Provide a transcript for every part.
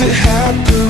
it happen?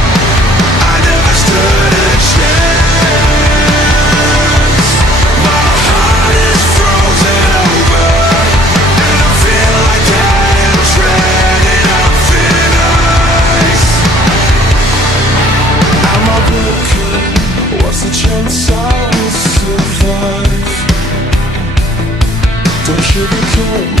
Thank you.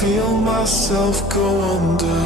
feel myself go under.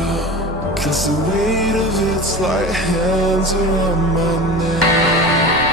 Cause the weight of it's light hands around my neck.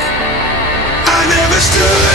I never stood